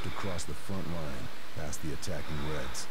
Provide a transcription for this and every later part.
have to cross the front line, past the attacking Reds,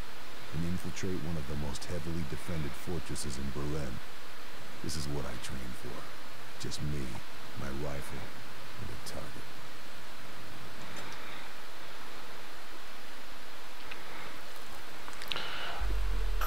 and infiltrate one of the most heavily defended fortresses in Berlin. This is what I trained for. Just me, my rifle, and a target.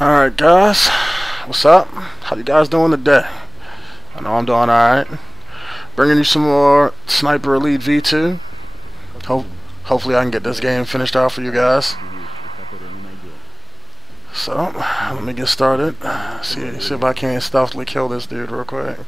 Alright guys, what's up? How you guys doing today? I know I'm doing alright. Bringing you some more Sniper Elite V2. Ho hopefully I can get this game finished out for you guys. So, let me get started. See, see if I can stealthily kill this dude real quick.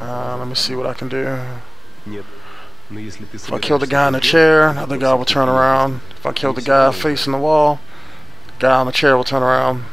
Uh, let me see what I can do. If I kill the guy in the chair, other guy will turn around. If I kill the guy facing the wall, guy on the chair will turn around.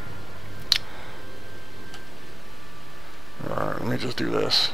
Alright, let me just do this.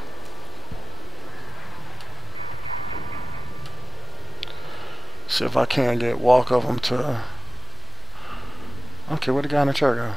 See if I can get walk of them to... Okay, where the guy in the chair go?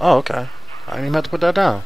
Oh, okay. I didn't even have to put that down.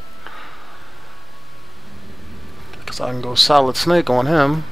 Because I can go solid snake on him.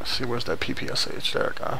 Let's see, where's that PPSH? There it go.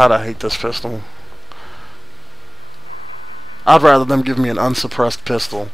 God, I hate this pistol. I'd rather them give me an unsuppressed pistol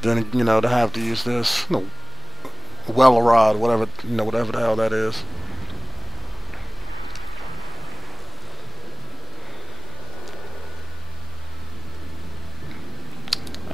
than, you know, to have to use this, you know, Welrod, whatever, you know, whatever the hell that is.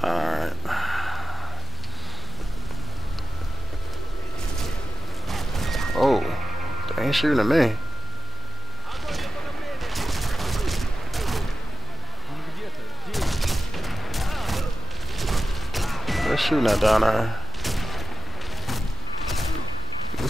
Alright. Oh, they ain't shooting at me. Shooting at down there.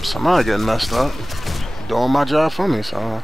Somebody getting messed up. Doing my job for me, so.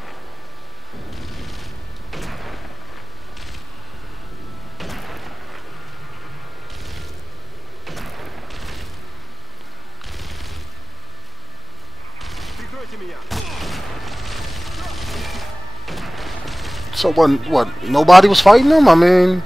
So what? What? Nobody was fighting them? I mean,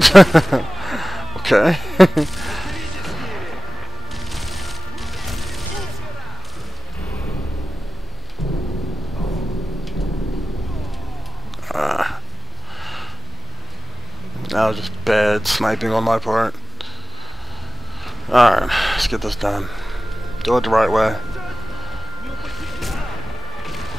okay. uh, that was just bad sniping on my part. Alright, let's get this done. Do it the right way.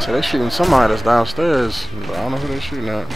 So they're shooting somebody that's downstairs, but I don't know who they're shooting at.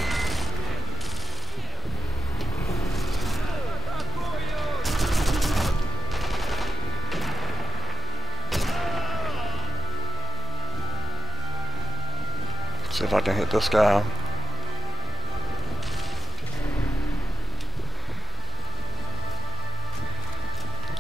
See if I can hit this guy.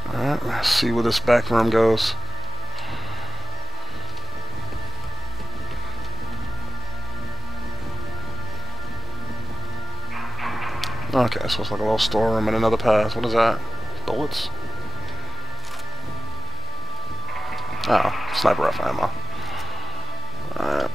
Alright, let's see where this back room goes. Okay, so it's like a little storeroom and another path. What is that? Bullets? Oh, sniper rifle ammo. Alright.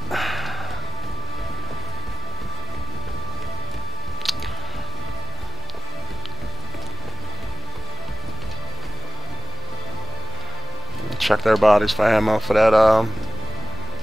Check their bodies for ammo for that um,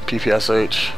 PPSH.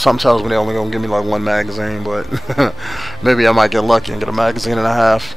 Some when they're only gonna give me like one magazine, but maybe I might get lucky and get a magazine and a half.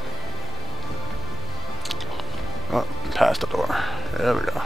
Oh, past the door. There we go.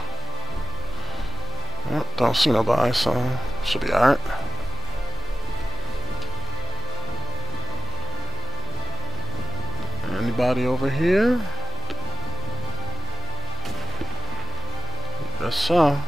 Don't see nobody, so should be alright. Anybody over here? Guess so.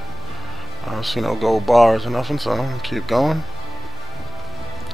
I don't see no gold bars or nothing, so keep going.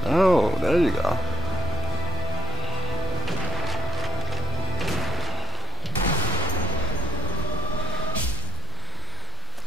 Oh, there you go.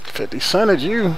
Fifty cented you.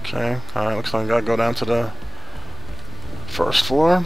Okay, alright, looks like I gotta go down to the first floor.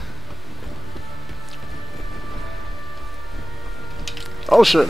Oh shit.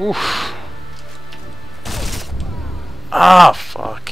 Oof. Ah, fuck.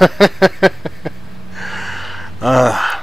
uh,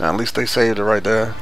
at least they saved it right there.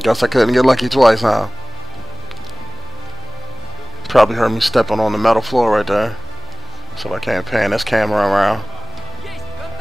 Guess I couldn't get lucky twice, huh? Probably heard me stepping on the metal floor right there. So I can't pan this camera around.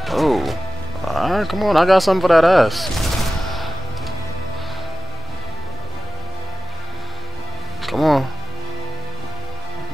Oh. Alright, come on, I got something for that ass. Come on.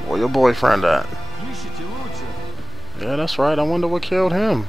Where your boyfriend at? Yeah, that's right. I wonder what killed him.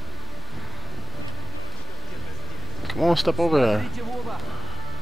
Come on, step over there.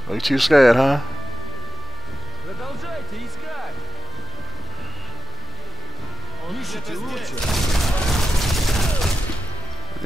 Are you too scared, huh?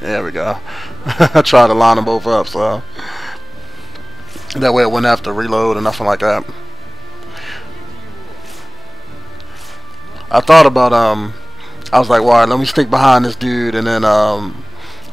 There we go. I tried to line them both up, so that way it wouldn't have to reload or nothing like that. I thought about um, I was like, well, let me stick behind this dude and then um,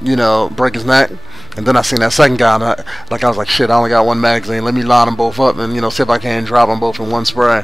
you know, break his neck. And then I seen that second guy, and I, like I was like, shit, I only got one magazine. Let me line them both up and you know, see if I can drop them both in one spray.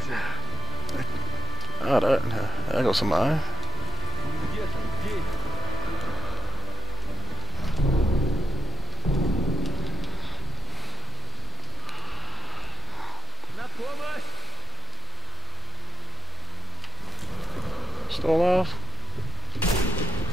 Oh, that, there goes somebody.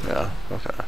Yeah, okay.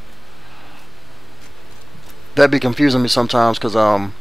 That'd be confusing me sometimes because um,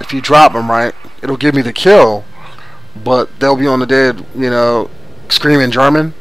if you drop them right, it'll give me the kill, but they'll be on the dead, you know, screaming German,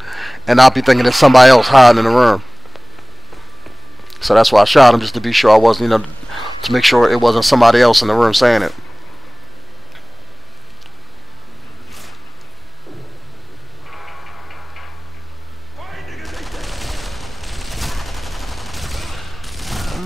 and I'll be thinking it's somebody else hiding in the room. So that's why I shot him just to be sure I wasn't, you know, to make sure it wasn't somebody else in the room saying it.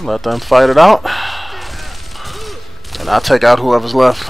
Let them fight it out. And I'll take out whoever's left.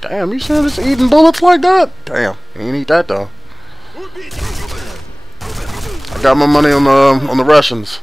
Damn, you serious eating bullets like that? Damn, you ain't eat that though. I got my money on the on the Russians.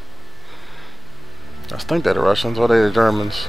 I think they're the Russians or they the Germans.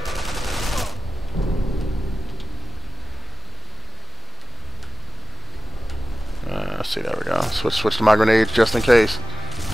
Uh, see, there we go. Switch, switch to my grenades just in case.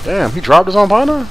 Damn, he dropped his own partner?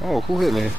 Oh, who hit me?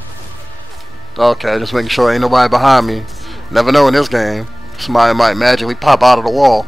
Okay, just making sure ain't nobody behind me. Never know in this game. Somebody might magically pop out of the wall.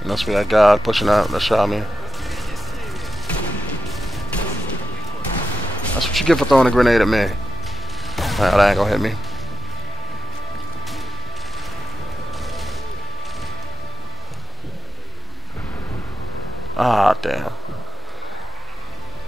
And that's that guy pushing out that shot me. That's what you get for throwing a grenade at me. Nah, that ain't gonna hit me. Ah, damn.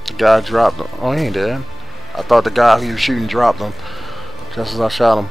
The guy dropped him. Oh, he ain't dead. I thought the guy who was shooting dropped him. Just as I shot him.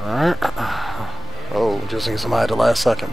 Alright. Oh, just need somebody at the last second.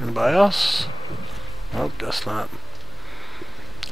Anybody else? Oh, guess not.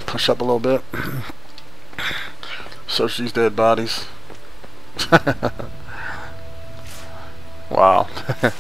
Push up a little bit. Search these dead bodies. wow.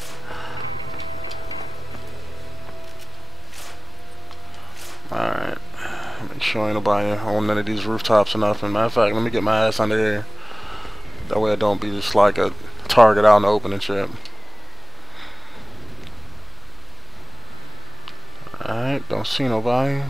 Alright. Make sure ain't nobody on none of these rooftops or nothing. Matter of fact, let me get my ass under here. That way I don't be just like a target out in the open and shit. Alright, don't see nobody.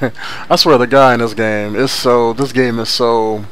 I swear the guy in this game is so, this game is so,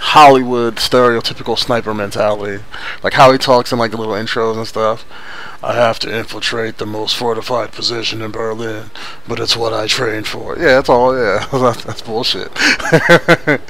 Hollywood stereotypical sniper mentality, like how he talks in like the little intros and stuff. I have to infiltrate the most fortified position in Berlin, but it's what I trained for. Yeah, that's all. Yeah, that's bullshit.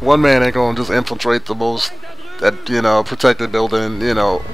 One man ain't gonna just infiltrate the most, that you know, protected building, you know,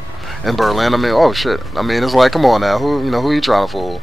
in Berlin. I mean, oh shit. I mean, it's like, come on now, who you know, who you trying to fool?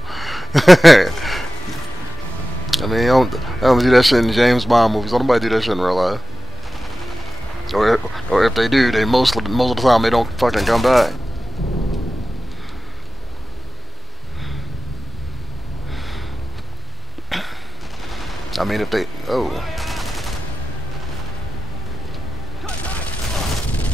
I mean, don't, they don't do that shit in James Bond movies. Don't nobody do that shit in real life. Or, or if they do, they most most of the time they don't fucking come back. I mean, if they oh.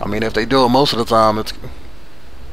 I mean, if they do it most of the time, it's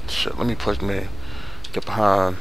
shit. Let me push me, get behind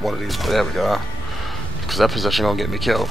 one of these. There we go because that position gonna get me killed.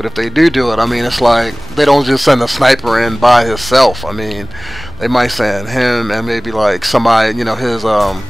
But if they do do it, I mean, it's like they don't just send a sniper in by himself. I mean, they might send him and maybe like somebody, you know, his um,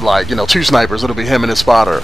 like you know, two snipers. It'll be him and his spotter,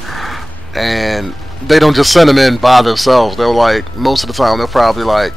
and they don't just send them in by themselves. They'll like most of the time they'll probably like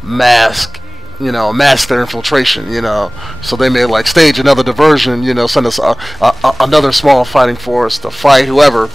mask you know, mask their infiltration, you know. So they may like stage another diversion, you know, send us a, a, a, another small fighting force to fight whoever,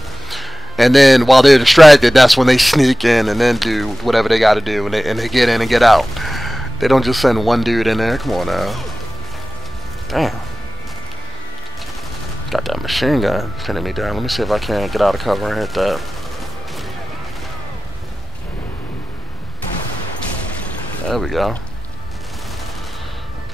and then while they're distracted, that's when they sneak in and then do whatever they got to do, and they, and they get in and get out. They don't just send one dude in there. Come on now. Damn. Got that machine gun pinning me down. Let me see if I can get out of cover and hit that. There we go.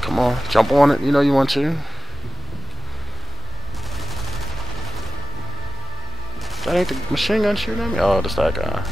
Come on, jump on it. You know you want to. That ain't the machine gun shooting at me? Oh, that's that guy.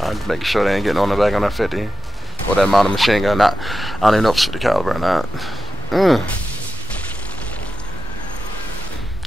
I'm making sure they ain't getting on the back on that 50. Or that mounted machine gun. Not, I don't even know if it's 50 caliber or not. Mm.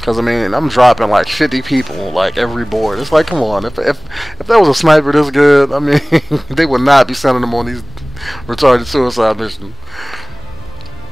Cause I mean, I'm dropping like 50 people like every board. It's like, come on, if if if that was a sniper this good, I mean, they would not be sending them on these retarded suicide missions.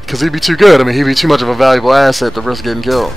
Because he'd be too good. I mean, he'd be too much of a valuable asset to risk getting killed.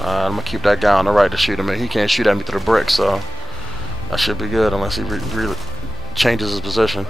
Uh, I'm gonna keep that guy on the right to shoot him. He can't shoot at me through the brick, so that should be good unless he really changes his position.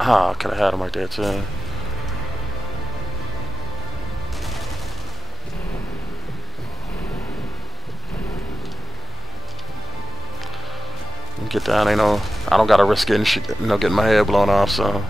Ah, could have had him right there too. Get down, ain't no. I don't gotta risk getting, you know, getting my head blown off. So,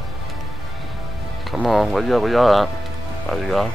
come on, where you at? Where y'all at? There you go.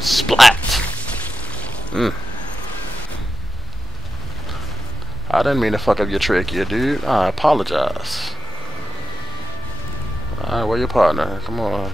Splat. Hmm. I didn't mean to fuck up your trick, you dude. I apologize. Alright, where your partner? Come on.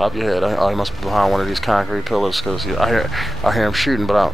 Pop your head. Oh, he must be behind one of these concrete pillars because I hear I hear him shooting, but I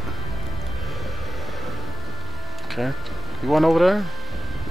Okay. You went over there?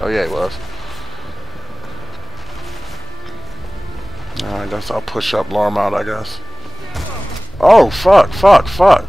Oh yeah, he was. Alright, guess I'll push up, him out, I guess. Oh, fuck, fuck, fuck.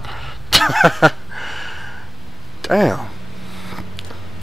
Damn.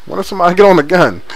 When does somebody get on the gun?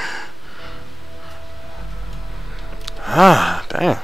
Ah, damn.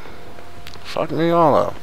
Fuck me all up.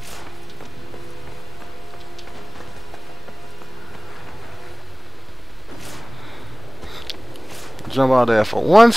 Jump out there for one